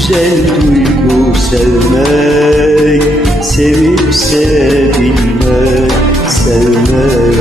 güzel duygu sevmek Sevip sevilmek, sevmek.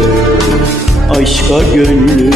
Aşka gönlünü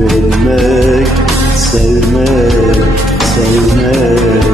vermek Sevmek, sevmek.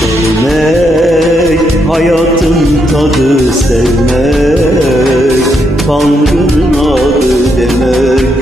Sevmek, hayatın tadı sevmek Tanrı'nın adı demek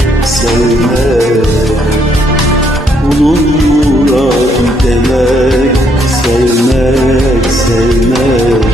sevmek Kulun muradı demek sevmek, sevmek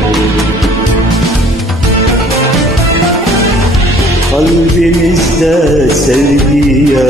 Kalbimizde sevgiye,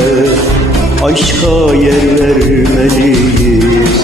aşka yer vermeliyiz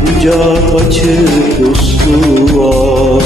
Kucak açıp dostluğa,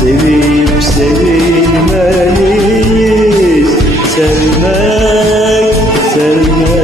sevip sevilmeliyiz Sevmek, sevmek,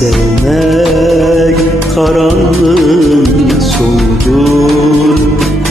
Sevmek karanlığın sonudur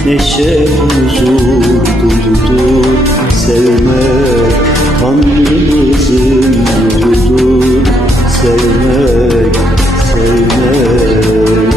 Neşe huzur doludur Sevmek Tanrımızın yoludur. Sevmek, sevmek.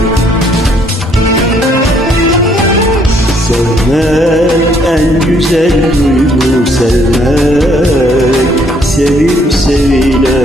Sevmek en güzel duygu sevmek. Sevip sevilebilmek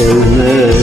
Sevmek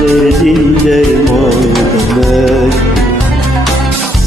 derdin derman demek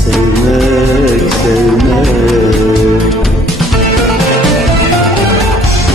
Sevmek, sevmek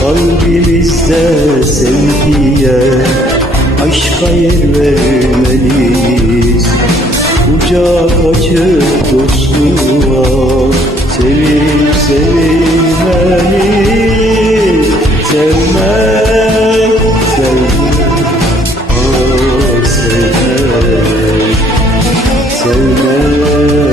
Kalbimizde sevgiye, aşka yer vermeliyiz. Kucak açıp dostluğa,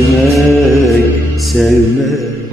Sevmek, sevmek,